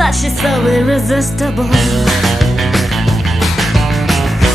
that she's so irresistible.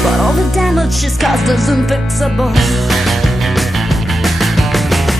But all the damage she's caused is unfixable.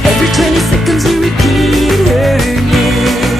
Every 20 seconds you repeat her name.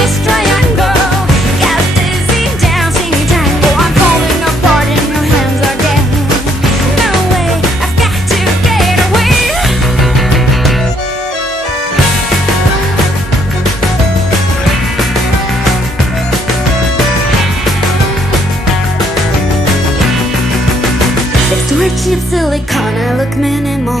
cheap silicone, I look minimal.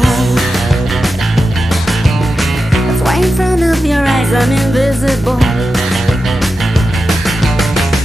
That's why in front of your eyes I'm invisible.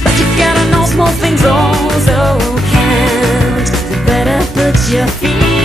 But you gotta know small things also count You better put your feet